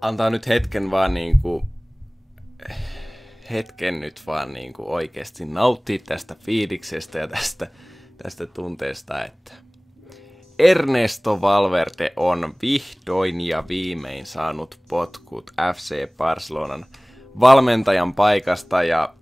antaa nyt hetken vaan niinku, hetken nyt vaan niinku oikeasti nauttia tästä fiiliksestä ja tästä, tästä tunteesta, että Ernesto Valverde on vihdoin ja viimein saanut potkut FC Barcelonan valmentajan paikasta ja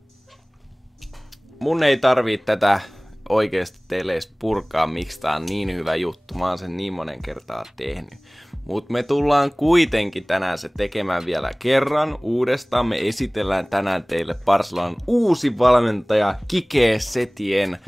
mun ei tarvii tätä oikeasti teille edes purkaa, miksi tää on niin hyvä juttu. Mä oon sen niin monen kertaa tehnyt. Mutta me tullaan kuitenkin tänään se tekemään vielä kerran uudestaan. Me esitellään tänään teille Barcelonan uusi valmentaja Kike Setien.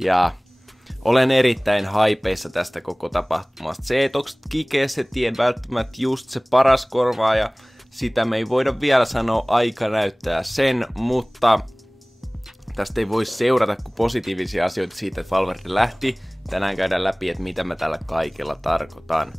Ja olen erittäin haipeissa tästä koko tapahtumasta. Se, että onko Kike Setien välttämättä just se paras korvaaja, sitä me ei voida vielä sanoa, aika näyttää sen, mutta tästä ei voi seurata kuin positiivisia asioita siitä, että Valverde lähti. Tänään käydään läpi, että mitä mä tällä kaikella tarkoitan.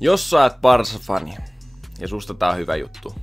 Jos sä oot Barca-fani, ja susta tää on hyvä juttu,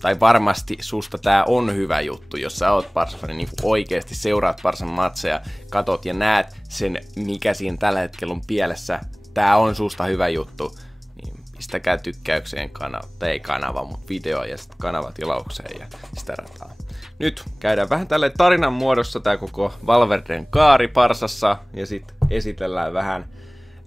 tai varmasti susta tää on hyvä juttu, jos sä oot Barca-fani, niin oikeesti seuraat Barsan matseja, katot ja näet sen, mikä siinä tällä hetkellä on pielessä, tää on susta hyvä juttu, niin pistäkää tykkäykseen kanava, tai ei kanava, mutta video ja sitten kanava tilaukseen ja sitä rataa. Nyt käydään vähän tälle tarinan muodossa tää koko Valverden kaari Parsassa ja sitten esitellään vähän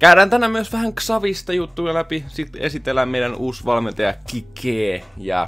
Käydään tänään myös vähän Xavista juttuja läpi, sitten esitellään meidän uusi valmentaja Kike. Ja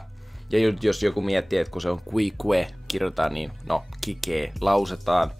ja jos joku miettii, että kun se on Quique, kirjoitetaan niin, no, Kike, lausetaan,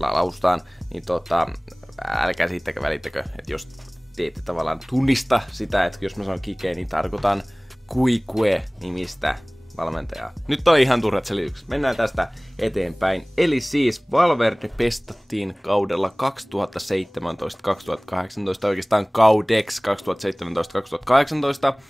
la, lausutaan, niin tota, älkää siitäkö välittäkö, että jos teette tavallaan tunnista sitä, että jos mä sanon Kike, niin tarkoitan Quique nimistä valmentajaa. Nyt on ihan turhat selitykset. Mennään tästä eteenpäin. Eli siis Valverde pestattiin kaudella 2017-2018, oikeastaan kaudex 2017-2018.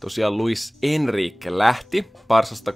Tosiaan Luis Enrique lähti Parsasta 2016-2017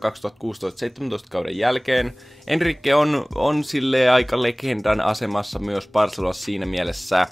kauden jälkeen. Enrique on, on sille aika legendan asemassa myös Barcelonassa siinä mielessä,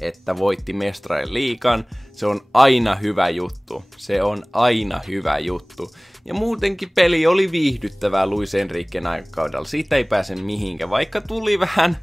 että voitti Mestrain liikan. Se on aina hyvä juttu. Se on aina hyvä juttu. Ja muutenkin peli oli viihdyttävää Luis Enriquen aikakaudella. Siitä ei pääse mihinkä. Vaikka tuli vähän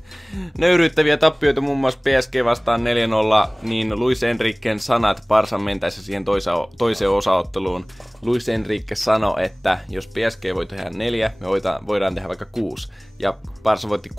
nöyryyttäviä tappioita muun muassa PSG vastaan 4-0, niin Luis Enriquen sanat Parsan mentäessä siihen toisa, toiseen osaotteluun. Luis Enrique sanoi, että jos PSG voi tehdä neljä, me voidaan tehdä vaikka kuusi. Ja Parsa voitti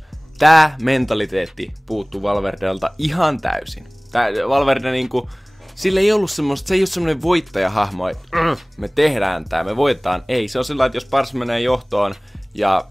6-1. Tää mentaliteetti puuttuu Valverdelta ihan täysin. Tää Valverde niinku sillä ei ollut semmoista, se ei ole semmoinen voittajahahmo, että me tehdään tää, me voitetaan. Ei, se on sillä että jos Pars menee johtoon ja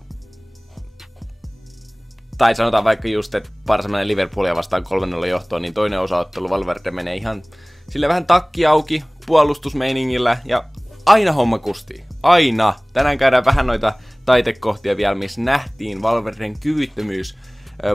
tai sanotaan vaikka just, että Barca menee Liverpoolia vastaan 3-0 johtoon, niin toinen osaottelu Valverde menee ihan sille vähän takki auki puolustusmeiningillä ja aina homma kustii. Aina. Tänään käydään vähän noita taitekohtia vielä, missä nähtiin Valverden kyvyttömyys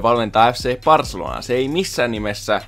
valmentaa FC Barcelonaa. Se ei missään nimessä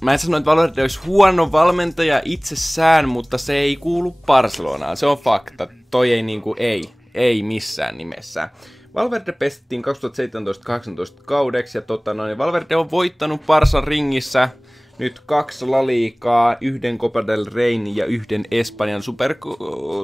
Mä en sano, että Valverde olisi huono valmentaja itsessään, mutta se ei kuulu Barcelonaan. Se on fakta. Toi ei niinku, ei. Ei missään nimessä. Valverde pestettiin 2017-2018 kaudeksi ja tota noin, Valverde on voittanut Barsan ringissä nyt kaksi laliikaa, yhden Copa del Reyn ja yhden Espanjan super,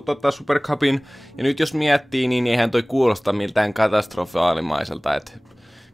tota, Supercupin. Ja nyt jos miettii, niin eihän toi kuulosta miltään katastrofaalimaiselta, että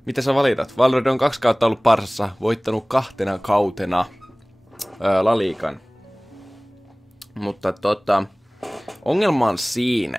mitä sä valitat? Valverde on kaksi kautta ollut Parsassa, voittanut kahtena kautena ää, Laliikan. Mutta tota, ongelma on siinä,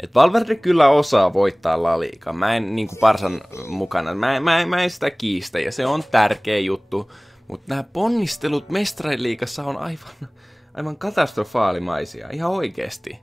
että Valverde kyllä osaa voittaa La Liiga. Mä en niin kuin Parsan mukana, mä, mä, mä en sitä kiistä ja se on tärkeä juttu. Mutta nämä ponnistelut mestariliikassa on aivan, aivan katastrofaalimaisia, ihan oikeesti.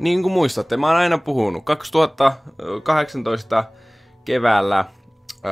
Niin kuin muistatte, mä oon aina puhunut, 2018 keväällä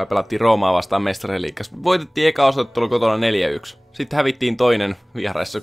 pelattiin Roomaa vastaan mestariliikassa. Voitettiin eka osoittelu kotona 4-1. Sitten hävittiin toinen vieraissa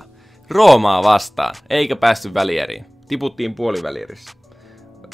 3-0. Roomaa vastaan, eikä päästy välieriin. Tiputtiin puolivälierissä.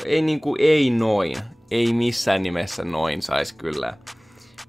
Ei niinku, ei noin. Ei missään nimessä noin sais kyllä.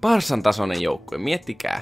Parsan tasoinen joukkue, miettikää.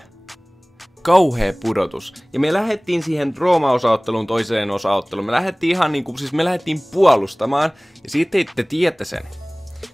Kauhea pudotus. Ja me lähdettiin siihen Rooma-osaotteluun toiseen osaotteluun. Me lähdettiin ihan niinku, siis me lähdettiin puolustamaan. Ja siitä te tiedätte sen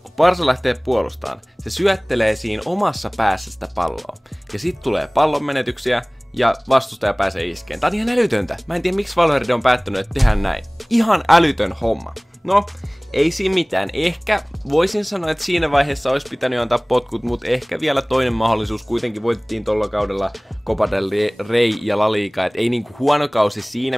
kun Barsa lähtee puolustamaan, se syöttelee siinä omassa päässä sitä palloa. Ja sitten tulee pallon menetyksiä ja vastustaja pääsee iskeen. Tää on ihan älytöntä. Mä en tiedä miksi Valverde on päättänyt, että tehdään näin. Ihan älytön homma. No, ei siinä mitään. Ehkä voisin sanoa, että siinä vaiheessa olisi pitänyt antaa potkut, mutta ehkä vielä toinen mahdollisuus. Kuitenkin voitettiin tuolla kaudella Copa del Rey ja La Liga. Et ei niinku huono kausi siinä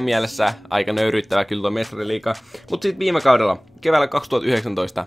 mielessä, aika nöyryttävä kyllä tuo mestariliiga. Mutta sitten viime kaudella, keväällä 2019,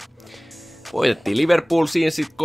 voitettiin Liverpool siinä sitten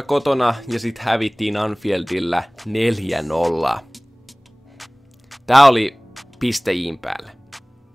3-0 kotona ja sitten hävittiin Anfieldillä 4-0. Tää oli pistejiin päälle.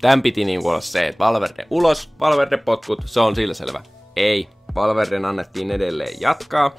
Tämän piti niin olla se, että Valverde ulos, Valverde potkut, se on sillä selvä. Ei, Valverden annettiin edelleen jatkaa.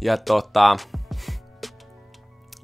Ja tota,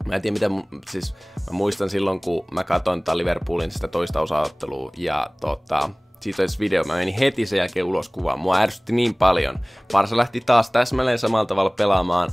mä en tiedä mitä, siis mä muistan silloin, kun mä katsoin tätä Liverpoolin sitä toista osaottelua, ja tota, siitä olisi video, mä menin heti sen jälkeen ulos kuvaan. Mua ärsytti niin paljon. Parsa lähti taas täsmälleen samalla tavalla pelaamaan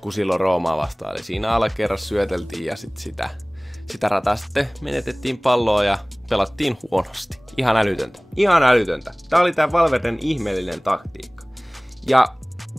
kuin silloin Roomaa vastaan. Eli siinä alakerrassa syöteltiin ja sit sitä sitä rataa sitten menetettiin palloa ja pelattiin huonosti. Ihan älytöntä. Ihan älytöntä. Tää oli tää Valverden ihmeellinen taktiikka. Ja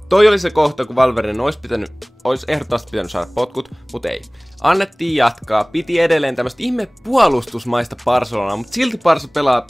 toi oli se kohta, kun Valverden olisi, pitänyt, olisi ehdottomasti pitänyt saada potkut, mutta ei. Annettiin jatkaa, piti edelleen tämmöistä ihme puolustusmaista Barcelonaa, mutta silti Barca pelaa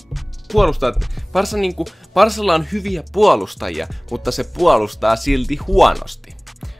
puolustaa. Barca, niinku, Barcella on hyviä puolustajia, mutta se puolustaa silti huonosti.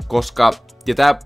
Koska, ja tää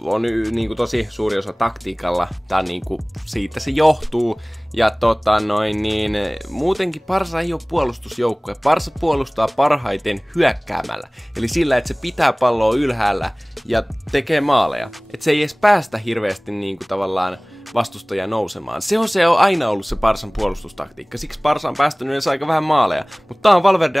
on niin kuin tosi suuri osa taktiikalla, tai niin kuin siitä se johtuu. Ja tota noin, niin muutenkin Parsa ei ole puolustusjoukkoja. Parsa puolustaa parhaiten hyökkäämällä. Eli sillä, että se pitää palloa ylhäällä ja tekee maaleja. Että se ei edes päästä hirveästi niin kuin tavallaan vastustajia nousemaan. Se on se on aina ollut se Parsan puolustustaktiikka. Siksi Parsa on päästänyt yleensä aika vähän maaleja. Mutta tää on Valverde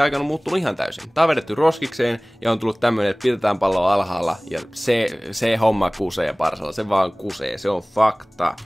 aikana muuttunut ihan täysin. Tää on vedetty roskikseen ja on tullut tämmöinen, että pidetään palloa alhaalla. Ja se, se homma kusee Parsalla. Se vaan kusee. Se on fakta.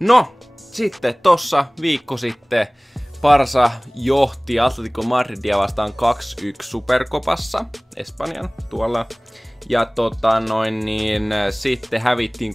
No, sitten tossa viikko sitten Parsa johti Atletico Madridia vastaan 2-1 Superkopassa Espanjan tuolla ja tota noin niin, sitten hävittiin 3-2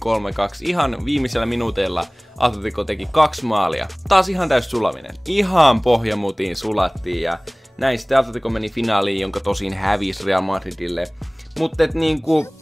ihan viimeisellä minuuteilla. Atletico teki kaksi maalia. Taas ihan täys sulaminen. Ihan pohjamutiin sulattiin ja näin sitten Atletico meni finaaliin, jonka tosin hävisi Real Madridille. Mutta niinku,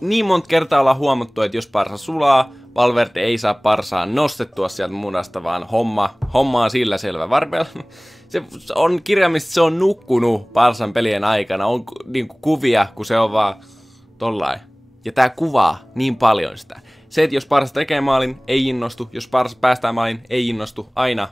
niin monta kertaa ollaan huomattu, että jos Parsa sulaa, Valverde ei saa Parsaa nostettua sieltä munasta, vaan homma, homma on sillä selvä. Varbel, se on kirjaimista, se on nukkunut Parsan pelien aikana. On niinku kuvia, kun se on vaan tollain. Ja tää kuvaa niin paljon sitä. Se, että jos Parsa tekee maalin, ei innostu. Jos Parsa päästää maalin, ei innostu. Aina,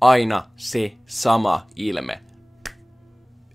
aina se sama ilme.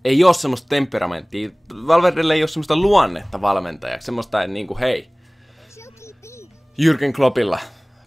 Ei oo semmoista temperamenttia. Valverdelle ei oo semmoista luonnetta valmentajaksi. Semmoista, että niinku hei, Jürgen Kloppilla,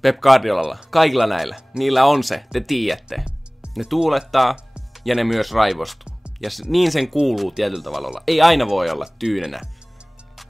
Pep Guardiolalla, kaikilla näillä, niillä on se, te tiedätte. Ne tuulettaa ja ne myös raivostuu. Ja niin sen kuuluu tietyllä tavalla olla. Ei aina voi olla tyynenä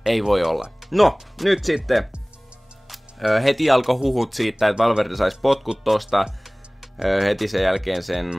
ei voi olla. No, nyt sitten heti alkoi huhut siitä, että Valverde saisi potkut tosta heti sen jälkeen sen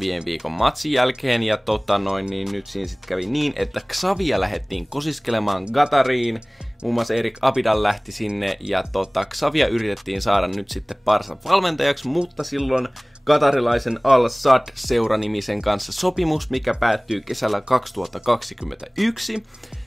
viime viikon matsin jälkeen. Ja tota noin, niin nyt siinä sitten kävi niin, että Xavia lähdettiin kosiskelemaan Gatariin. Muun muassa Erik Abidal lähti sinne ja tota, Xavia yritettiin saada nyt sitten Parsan valmentajaksi, mutta silloin katarilaisen Al-Sad-seuranimisen kanssa sopimus, mikä päättyy kesällä 2021.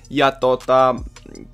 Ja tota,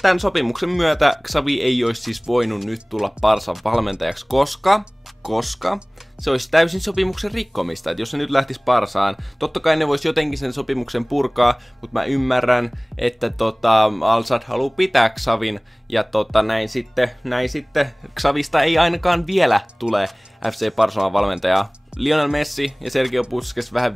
tämän sopimuksen myötä Xavi ei olisi siis voinut nyt tulla Parsan valmentajaksi, koska, koska se olisi täysin sopimuksen rikkomista. Että jos se nyt lähtisi Parsaan, totta kai ne voisi jotenkin sen sopimuksen purkaa, mutta mä ymmärrän, että tota, Alsat haluaa pitää Xavin, ja tota, näin sitten, näin sitten Xavista ei ainakaan vielä tule FC Barcelona valmentaja. Lionel Messi ja Sergio Busquets vähän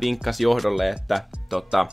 vinkkas johdolle, että tota,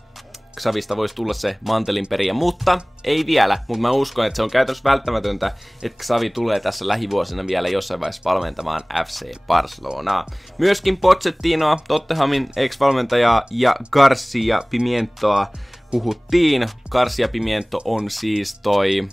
Xavista voisi tulla se mantelin periä, mutta ei vielä. Mutta mä uskon, että se on käytössä välttämätöntä, että Xavi tulee tässä lähivuosina vielä jossain vaiheessa valmentamaan FC Barcelonaa. Myöskin Pochettinoa, Tottenhamin ex-valmentajaa ja Garcia Pimientoa huhuttiin. Garcia Pimiento on siis toi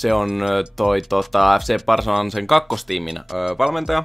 se on toi tota, FC Barcelonan sen kakkostiimin ö, valmentaja.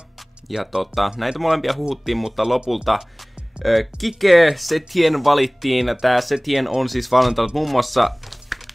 Ja tota, näitä molempia huhuttiin, mutta lopulta Kike Setien valittiin. Tää Setien on siis valmentanut muun muassa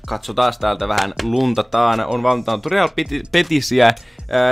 katsotaan täältä vähän luntataan. On valmentanut Real Petisiä,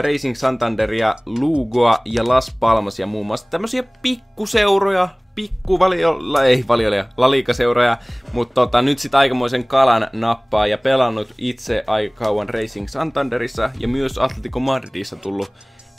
Racing Santanderia, Lugoa ja Las Palmasia muun muassa. Tämmöisiä pikkuseuroja, pikku valiolla, ei valiolia, laliikaseuroja, mutta tota, nyt sit aikamoisen kalan nappaa ja pelannut itse aika kauan Racing Santanderissa ja myös Atletico Madridissa tullut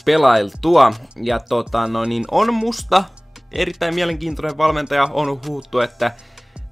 pelailtua. Ja tota, no niin, on musta erittäin mielenkiintoinen valmentaja. On huhuttu, että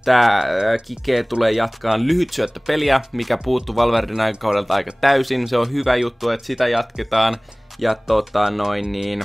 tämä Kike tulee jatkaan lyhyt peliä, mikä puuttu Valverdin aikakaudelta aika täysin. Se on hyvä juttu, että sitä jatketaan. Ja tota noin niin...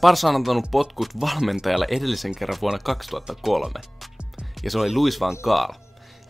Parsa on antanut potkut valmentajalle edellisen kerran vuonna 2003. Ja se oli Luis van Gaal.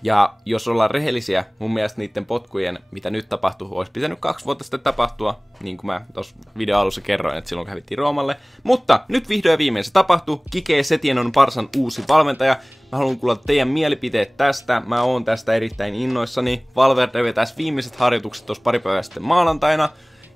Ja jos ollaan rehellisiä, mun mielestä niiden potkujen, mitä nyt tapahtuu, olisi pitänyt kaksi vuotta sitten tapahtua, niin kuin mä tuossa video alussa kerroin, että silloin kävittiin Roomalle. Mutta nyt vihdoin ja viimein se tapahtuu. Kike Setien on Parsan uusi valmentaja. Mä haluan kuulla teidän mielipiteet tästä. Mä oon tästä erittäin innoissani. Valverde vetäisi viimeiset harjoitukset tuossa pari päivää sitten maanantaina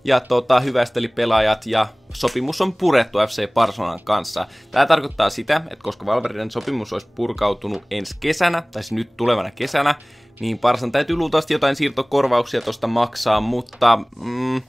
ja tota, hyvästeli pelaajat ja sopimus on purettu FC Barcelonan kanssa. Tämä tarkoittaa sitä, että koska Valverden sopimus olisi purkautunut ensi kesänä, tai siis nyt tulevana kesänä, niin Barsan täytyy luultavasti jotain siirtokorvauksia tosta maksaa, mutta mm,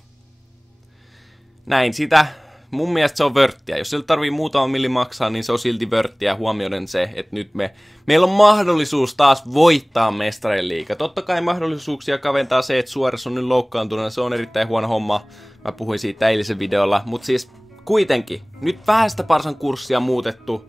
näin sitä mun mielestä se on vörttiä. Jos sillä tarvii muutama milli maksaa, niin se on silti vörttiä huomioiden se, että nyt me, meillä on mahdollisuus taas voittaa mestarien liiga. Totta kai mahdollisuuksia kaventaa se, että Suores on nyt loukkaantunut, se on erittäin huono homma. Mä puhuin siitä eilisen videolla, mutta siis kuitenkin, nyt vähän sitä Parsan kurssia muutettu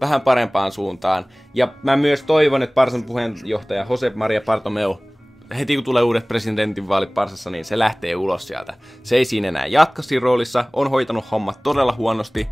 vähän parempaan suuntaan. Ja mä myös toivon, että Parsan puheenjohtaja Jose Maria Partomeu heti kun tulee uudet presidentinvaalit Parsassa, niin se lähtee ulos sieltä. Se ei siinä enää jatka siinä roolissa, on hoitanut hommat todella huonosti.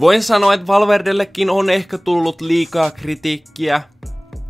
Voin sanoa, että Valverdellekin on ehkä tullut liikaa kritiikkiä,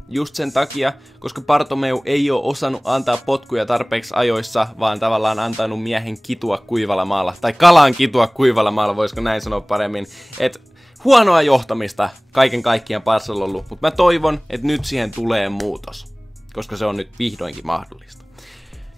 just sen takia, koska Bartomeu ei ole osannut antaa potkuja tarpeeksi ajoissa, vaan tavallaan antanut miehen kitua kuivalla maalla, tai kalan kitua kuivalla maalla, voisiko näin sanoa paremmin. Et huonoa johtamista kaiken kaikkiaan Barcelona ollut, mutta mä toivon, että nyt siihen tulee muutos koska se on nyt vihdoinkin mahdollista.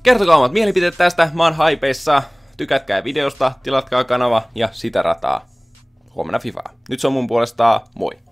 Kertokaa omat mielipiteet tästä, mä oon haipeissa, tykätkää videosta, tilatkaa kanava ja sitä rataa. Huomenna FIFA. Nyt se on mun puolestaan moi!